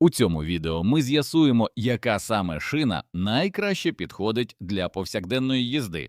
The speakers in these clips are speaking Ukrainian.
У цьому відео ми з'ясуємо, яка саме шина найкраще підходить для повсякденної їзди.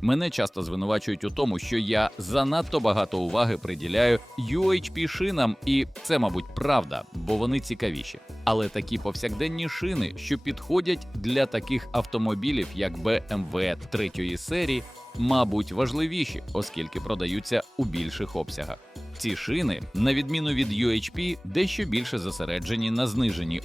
Мене часто звинувачують у тому, що я занадто багато уваги приділяю UHP шинам, і це, мабуть, правда, бо вони цікавіші. Але такі повсякденні шини, що підходять для таких автомобілів, як BMW 3 серії, мабуть, важливіші, оскільки продаються у більших обсягах. Ці шини, на відміну від UHP, дещо більше зосереджені на зниженні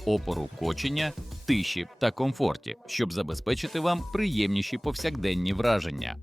опору кочення, тиші та комфорті, щоб забезпечити вам приємніші повсякденні враження.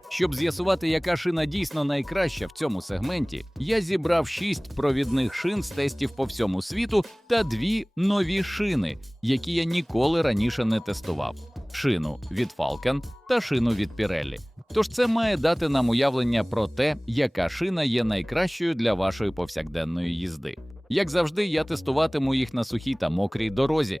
Щоб з'ясувати, яка шина дійсно найкраща в цьому сегменті, я зібрав шість провідних шин з тестів по всьому світу та дві нові шини, які я ніколи раніше не тестував: шину від Falcon та шину від Pirelli. Тож це має дати нам уявлення про те, яка шина є найкращою для вашої повсякденної їзди. Як завжди, я тестуватиму їх на сухій та мокрій дорозі,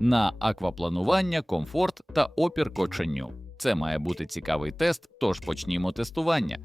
на аквапланування, комфорт та опір коченню. Це має бути цікавий тест, тож почнімо тестування.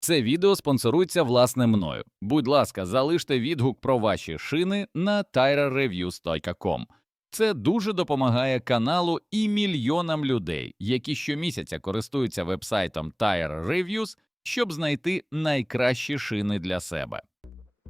Це відео спонсорується власне мною. Будь ласка, залиште відгук про ваші шини на tyrereviews.com. Це дуже допомагає каналу і мільйонам людей, які щомісяця користуються вебсайтом Tire Reviews, щоб знайти найкращі шини для себе.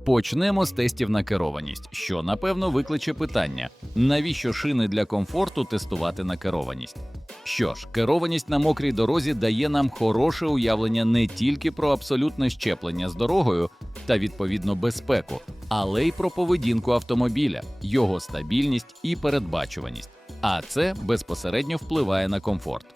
Почнемо з тестів на керованість, що напевно викличе питання: навіщо шини для комфорту тестувати на керованість? Що ж, керованість на мокрій дорозі дає нам хороше уявлення не тільки про абсолютне щеплення з дорогою та відповідно безпеку, але й про поведінку автомобіля, його стабільність і передбачуваність. А це безпосередньо впливає на комфорт.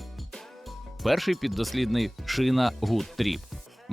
Перший піддослідний шина Good Trip.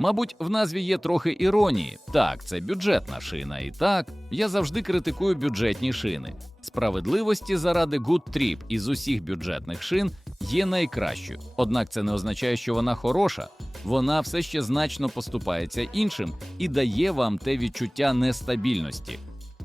Мабуть, в назві є трохи іронії. Так, це бюджетна шина, і так я завжди критикую бюджетні шини. Справедливості заради Good Trip із усіх бюджетних шин є найкращою. Однак це не означає, що вона хороша. Вона все ще значно поступається іншим і дає вам те відчуття нестабільності.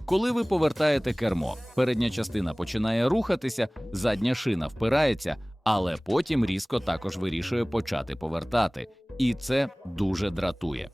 Коли ви повертаєте кермо, передня частина починає рухатися, задня шина впирається, але потім різко також вирішує почати повертати, і це дуже дратує.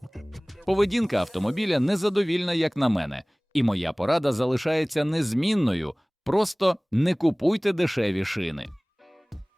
Поведінка автомобіля незадовільна, як на мене, і моя порада залишається незмінною. Просто не купуйте дешеві шини.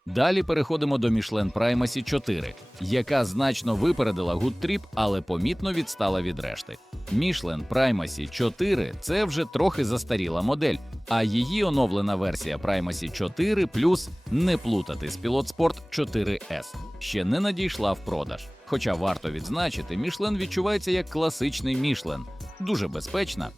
Далі переходимо до Michelin Primacy 4, яка значно випередила Good але помітно відстала від решти. Michelin Primacy 4 – це вже трохи застаріла модель, а її оновлена версія Primacy 4 Plus не плутати з Pilot Sport 4S ще не надійшла в продаж. Хоча варто відзначити, Michelin відчувається як класичний Michelin. дуже безпечна,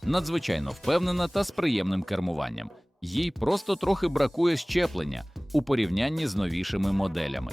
надзвичайно впевнена та з приємним кермуванням. Їй просто трохи бракує щеплення у порівнянні з новішими моделями.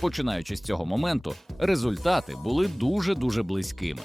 Починаючи з цього моменту, результати були дуже дуже близькими.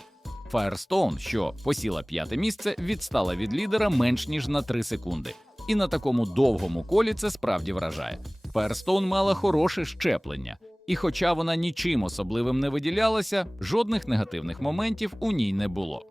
Firestone, що посіла п'яте місце, відстала від лідера менш ніж на 3 секунди. І на такому довгому колі це справді вражає. Firestone мала хороше щеплення, і хоча вона нічим особливим не виділялася, жодних негативних моментів у ній не було.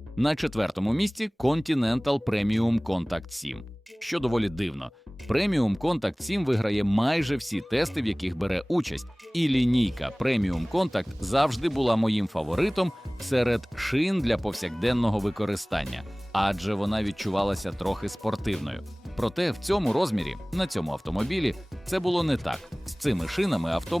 На четвертому місці Continental Premium Contact 7, що доволі дивно. Premium Contact 7 виграє майже всі тести, в яких бере участь, і лінійка Premium Contact завжди була моїм фаворитом серед шин для повсякденного використання, адже вона відчувалася трохи спортивною. Проте в цьому розмірі на цьому автомобілі це було не так. З цими шинами авто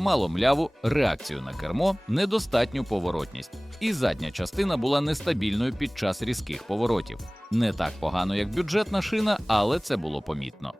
мало мляву реакцію на кермо, недостатню поворотність, і задня частина була нестабільною під час різких поворотів. Не так погано, як бюджетна шина, але це було помітно.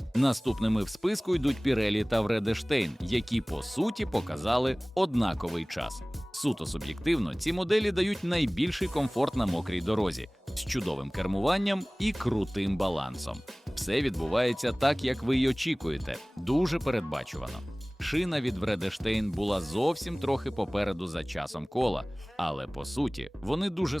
Наступними в списку йдуть Пірелі та Вредештейн, які по суті показали однаковий час. Суто суб'єктивно, ці моделі дають найбільший комфорт на мокрій дорозі з чудовим кермуванням і крутим балансом. Все відбувається так, як ви й очікуєте, дуже передбачувано. Шина від Вредештейн була зовсім трохи попереду за часом кола, але по суті вони дуже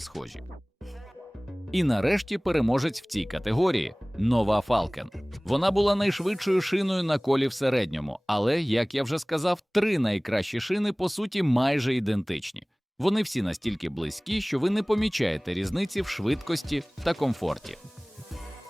схожі. І нарешті переможець в цій категорії нова Falcon. Вона була найшвидшою шиною на колі в середньому, але, як я вже сказав, три найкращі шини по суті майже ідентичні. Вони всі настільки близькі, що ви не помічаєте різниці в швидкості та комфорті.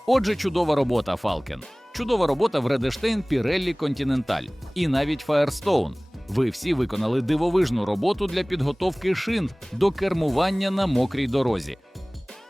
Отже, чудова робота Falcon. Чудова робота в Redestein Pirelli Continental і навіть Firestone. Ви всі виконали дивовижну роботу для підготовки шин до кермування на мокрій дорозі.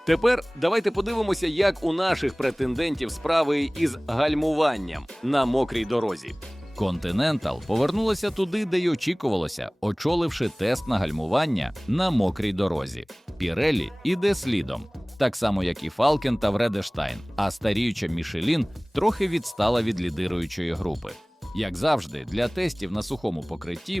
Тепер давайте подивимося, як у наших претендентів справи із гальмуванням на мокрій дорозі. Continental повернулася туди, де й очікувалося, очоливши тест на гальмування на мокрій дорозі. Pirelli іде слідом, так само як і Falken та Вредештайн, а старіюча Мішелін трохи відстала від лідируючої групи. Як завжди, для тестів на сухому покритті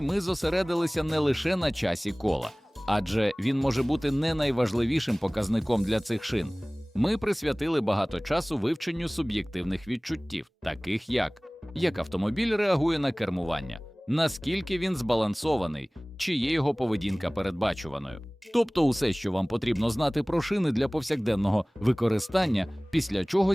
ми зосередилися не лише на часі кола, адже він може бути не найважливішим показником для цих шин. Ми присвятили багато часу вивченню суб'єктивних відчуттів, таких як як автомобіль реагує на кермування, наскільки він збалансований, чи є його поведінка передбачуваною. Тобто усе, що вам потрібно знати про шини для повсякденного використання, після чого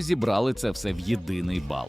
зібрали це все в єдиний бал.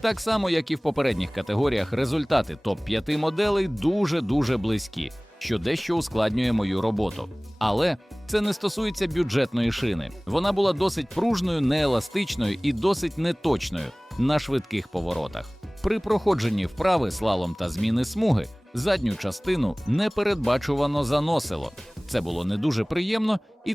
Так само, як і в попередніх категоріях, результати топ-5 моделей дуже дуже близькі, що дещо ускладнює мою роботу. Але це не стосується бюджетної шини. Вона була досить пружною, нееластичною і досить неточною на швидких поворотах. При проходженні вправи слалом та зміни смуги задню частину непередбачувано заносило. Це було не дуже приємно, і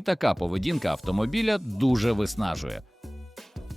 така поведінка автомобіля дуже виснажує.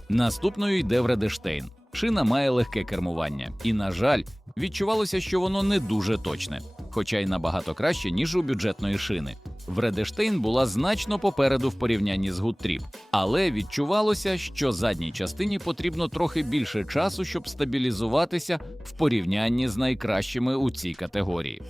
Наступною йде Вредештейн. Шина має легке кермування, і, на жаль, відчувалося, що воно не дуже точне, хоча й набагато краще, ніж у бюджетної шини. Вредештейн була значно попереду в порівнянні з Гудтріп, але відчувалося, що задній частині потрібно трохи більше часу, щоб стабілізуватися в порівнянні з найкращими у цій категорії.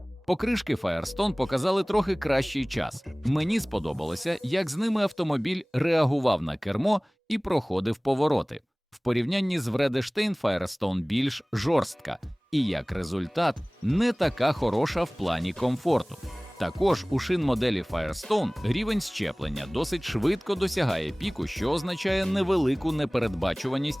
Покришки Firestone показали трохи кращий час. Мені сподобалося, як з ними автомобіль реагував на кермо і проходив повороти. В порівнянні з Вредештейн Firestone більш жорстка, і як результат не така хороша в плані комфорту. Також у шин моделі Firestone рівень щеплення досить швидко досягає піку, що означає невелику непередбачуваність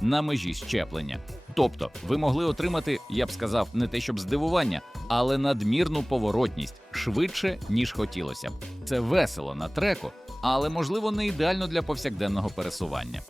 на межі щеплення. Тобто ви могли отримати, я б сказав, не те щоб здивування, але надмірну поворотність швидше ніж хотілося б. Це весело на треку, але можливо не ідеально для повсякденного пересування.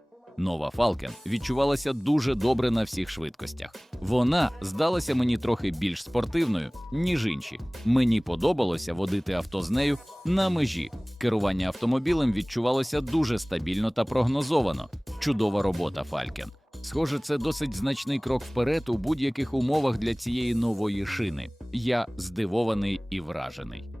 Нова Falcon відчувалася дуже добре на всіх швидкостях. Вона здалася мені трохи більш спортивною, ніж інші. Мені подобалося водити авто з нею на межі. Керування автомобілем відчувалося дуже стабільно та прогнозовано. Чудова робота Falcon. Схоже, це досить значний крок вперед у будь-яких умовах для цієї нової шини. Я здивований і вражений.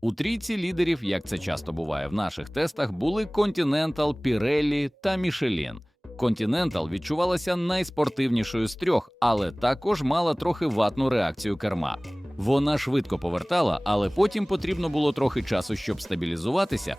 У трійці лідерів, як це часто буває в наших тестах, були Continental, Pirelli та Michelin. Continental відчувалася найспортивнішою з трьох, але також мала трохи ватну реакцію керма. Вона швидко повертала, але потім потрібно було трохи часу, щоб стабілізуватися.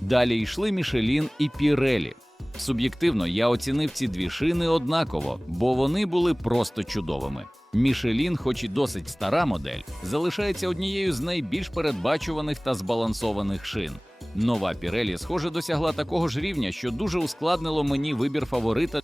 Далі йшли Michelin і Pirelli. Суб'єктивно я оцінив ці дві шини однаково, бо вони були просто чудовими. Мішелін, хоч і досить стара модель, залишається однією з найбільш передбачуваних та збалансованих шин. Нова Пірелі, схоже, досягла такого ж рівня, що дуже ускладнило мені вибір фаворита.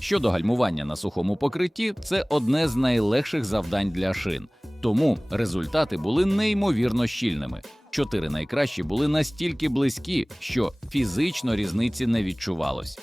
Щодо гальмування на сухому покритті, це одне з найлегших завдань для шин, тому результати були неймовірно щільними. Чотири найкращі були настільки близькі, що фізично різниці не відчувалось.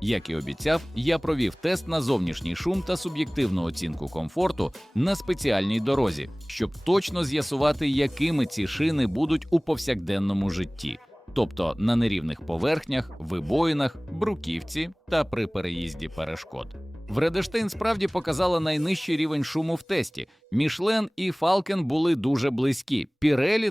Як і обіцяв, я провів тест на зовнішній шум та суб'єктивну оцінку комфорту на спеціальній дорозі, щоб точно з'ясувати, якими ці шини будуть у повсякденному житті, тобто на нерівних поверхнях, вибоїнах, бруківці та при переїзді перешкод. Вредештейн справді показала найнижчий рівень шуму в тесті. Мішлен і Фалкен були дуже близькі. Пірелі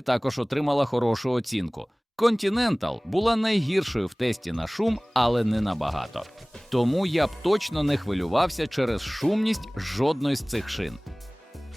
також отримала хорошу оцінку. Continental була найгіршою в тесті на шум, але не набагато. Тому я б точно не хвилювався через шумність жодної з цих шин.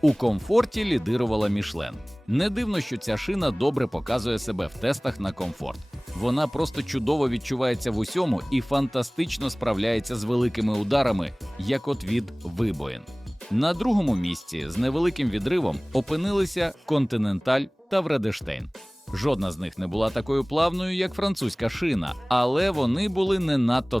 У комфорті лідирувала Мішлен. Не дивно, що ця шина добре показує себе в тестах на комфорт. Вона просто чудово відчувається в усьому і фантастично справляється з великими ударами, як от від вибоїн. На другому місці з невеликим відривом опинилися Континенталь та Вредештейн. Жодна з них не була такою плавною, як французька шина, але вони були не надто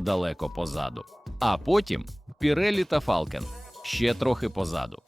далеко позаду. А потім Пірелі та Фалкен ще трохи позаду.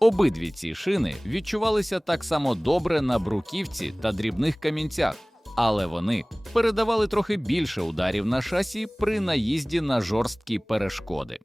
Обидві ці шини відчувалися так само добре на бруківці та дрібних камінцях, але вони передавали трохи більше ударів на шасі при наїзді на жорсткі перешкоди.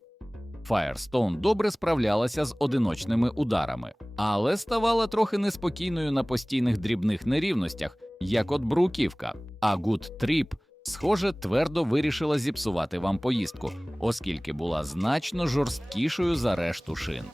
Firestone добре справлялася з одиночними ударами, але ставала трохи неспокійною на постійних дрібних нерівностях, як от бруківка. А Good Trip, схоже, твердо вирішила зіпсувати вам поїздку, оскільки була значно жорсткішою за решту шин.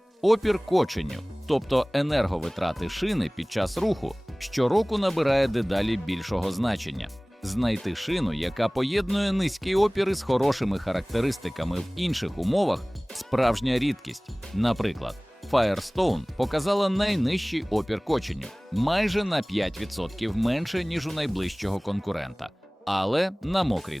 Опір коченню, тобто енерговитрати шини під час руху, щороку набирає дедалі більшого значення. Знайти шину, яка поєднує низький опір із хорошими характеристиками в інших умовах, справжня рідкість. Наприклад, Firestone показала найнижчий опір коченню майже на 5% менше, ніж у найближчого конкурента. Але на мокрій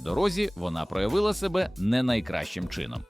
дорозі вона проявила себе не найкращим чином.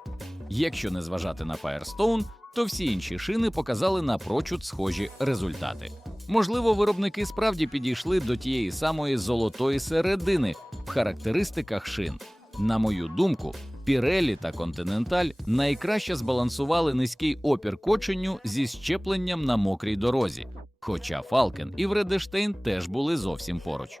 Якщо не зважати на Firestone, то всі інші шини показали напрочуд схожі результати. Можливо, виробники справді підійшли до тієї самої золотої середини в характеристиках шин. На мою думку, Pirelli та Continental найкраще збалансували низький опір коченню зі щепленням на мокрій дорозі, хоча Фалкен і Вредештейн теж були зовсім поруч.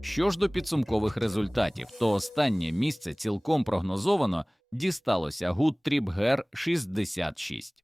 Що ж до підсумкових результатів, то останнє місце цілком прогнозовано дісталося Good Гер Gear 66.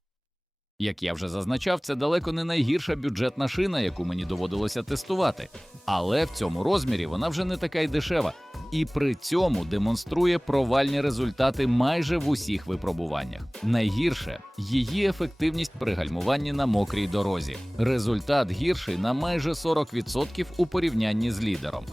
Як я вже зазначав, це далеко не найгірша бюджетна шина, яку мені доводилося тестувати. Але в цьому розмірі вона вже не така й дешева, і при цьому демонструє провальні результати майже в усіх випробуваннях. Найгірше її ефективність при гальмуванні на мокрій дорозі. Результат гірший на майже 40% у порівнянні з лідером.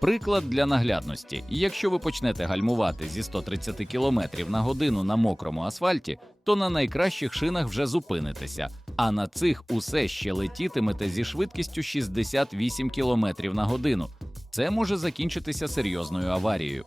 Приклад для наглядності: якщо ви почнете гальмувати зі 130 км на годину на мокрому асфальті, то на найкращих шинах вже зупинитеся, а на цих усе ще летітимете зі швидкістю 68 км на годину. Це може закінчитися серйозною аварією.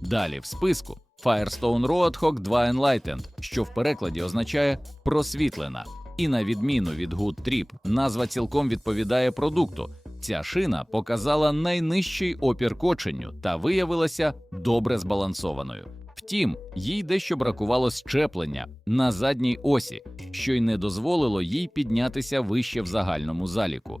Далі в списку Firestone Roadhog 2 Enlightened, що в перекладі означає просвітлена. І на відміну від Good Trip, назва цілком відповідає продукту. Ця шина показала найнижчий опір коченню та виявилася добре збалансованою. Втім, їй дещо бракувало щеплення на задній осі, що й не дозволило їй піднятися вище в загальному заліку.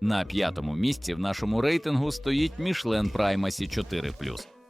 На п'ятому місці в нашому рейтингу стоїть Michelin Primacy 4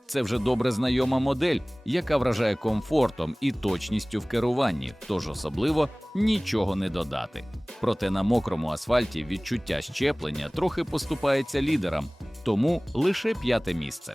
Це вже добре знайома модель, яка вражає комфортом і точністю в керуванні, тож особливо нічого не додати. Проте на мокрому асфальті відчуття щеплення трохи поступається лідерам, тому лише п'яте місце.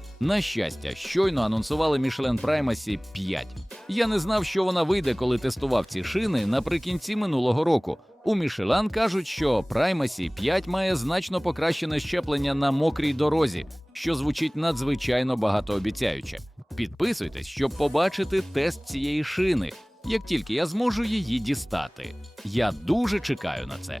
На щастя, щойно анонсували Michelin Primacy 5. Я не знав, що вона вийде, коли тестував ці шини наприкінці минулого року. У Michelin кажуть, що Primacy 5 має значно покращене щеплення на мокрій дорозі, що звучить надзвичайно багатообіцяюче. Підписуйтесь, щоб побачити тест цієї шини, як тільки я зможу її дістати. Я дуже чекаю на це.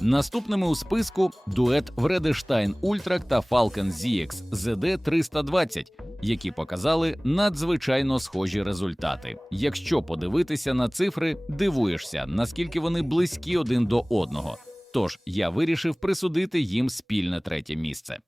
Наступними у списку дует Вредештайн Ультрак та Falcon ZX ZD 320, які показали надзвичайно схожі результати. Якщо подивитися на цифри, дивуєшся, наскільки вони близькі один до одного. Тож я вирішив присудити їм спільне третє місце.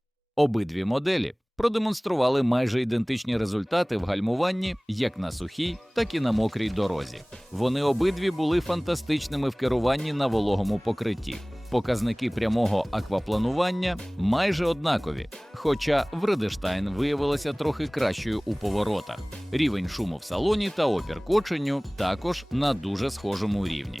Обидві моделі продемонстрували майже ідентичні результати в гальмуванні як на сухій, так і на мокрій дорозі. Вони обидві були фантастичними в керуванні на вологому покритті. Показники прямого аквапланування майже однакові, хоча Вредештайн виявилася трохи кращою у поворотах. Рівень шуму в салоні та опір коченню також на дуже схожому рівні.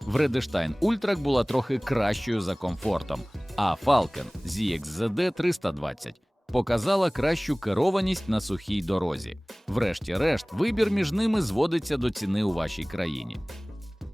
Вредештайн Ультрак була трохи кращою за комфортом, а Falcon ZXZD 320 показала кращу керованість на сухій дорозі. Врешті-решт, вибір між ними зводиться до ціни у вашій країні.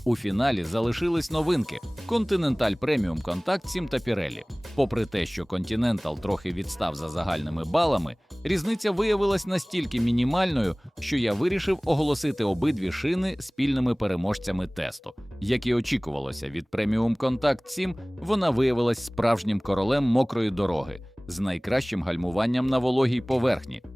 У фіналі залишились новинки Continental Premium Contact 7 та Pirelli. Попри те, що Continental трохи відстав за загальними балами, різниця виявилась настільки мінімальною, що я вирішив оголосити обидві шини спільними переможцями тесту. Як і очікувалося від Premium Contact 7, вона виявилась справжнім королем мокрої дороги з найкращим гальмуванням на вологій поверхні,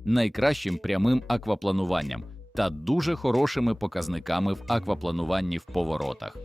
найкращим прямим акваплануванням та дуже хорошими показниками в акваплануванні в поворотах.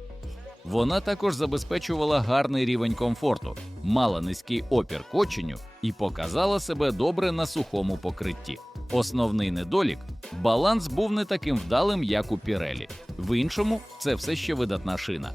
Вона також забезпечувала гарний рівень комфорту, мала низький опір коченю і показала себе добре на сухому покритті. Основний недолік баланс був не таким вдалим, як у Пірелі. В іншому це все ще видатна шина.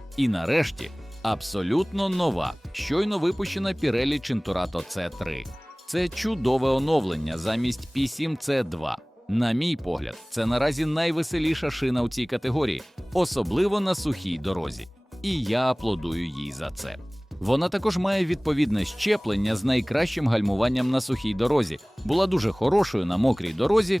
І нарешті абсолютно нова, щойно випущена Pirelli Cinturato C3. Це чудове оновлення замість P7 C2. На мій погляд, це наразі найвеселіша шина у цій категорії, особливо на сухій дорозі. І я аплодую їй за це. Вона також має відповідне щеплення з найкращим гальмуванням на сухій дорозі. Була дуже хорошою на мокрій дорозі,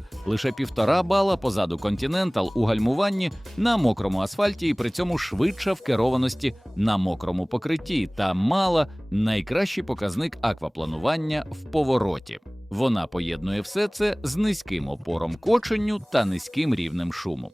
лише півтора бала позаду Continental у гальмуванні на мокрому асфальті, і при цьому швидша в керованості на мокрому покритті та мала найкращий показник аквапланування в повороті. Вона поєднує все це з низьким опором коченню та низьким рівнем шуму.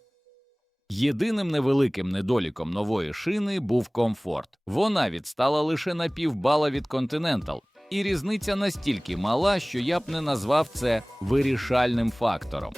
Єдиним невеликим недоліком нової шини був комфорт. Вона відстала лише на півбала від Continental, і різниця настільки мала, що я б не назвав це вирішальним фактором.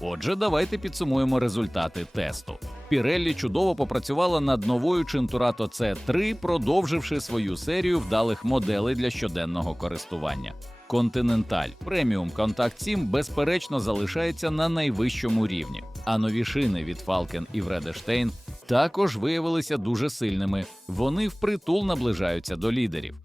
Отже, давайте підсумуємо результати тесту. Pirelli чудово попрацювала над новою Cinturato C3, продовживши свою серію вдалих моделей для щоденного користування. Continental Premium Contact 7 безперечно залишається на найвищому рівні, а нові шини від Falcon і Vredestein також виявилися дуже сильними. Вони впритул наближаються до лідерів.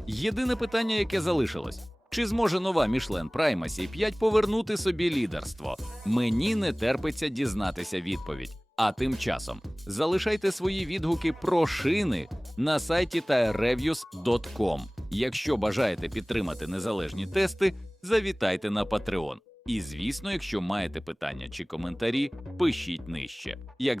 Єдине питання, яке залишилось. Чи зможе нова Michelin Primacy 5 повернути собі лідерство? Мені не терпиться дізнатися відповідь. А тим часом залишайте свої відгуки про шини на сайті tiereviews.com. Якщо бажаєте підтримати незалежні тести, завітайте на Patreon. І звісно, якщо маєте питання чи коментарі, пишіть нижче. Як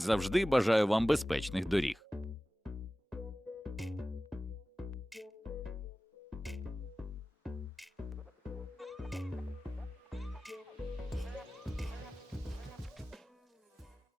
завжди, бажаю вам безпечних доріг.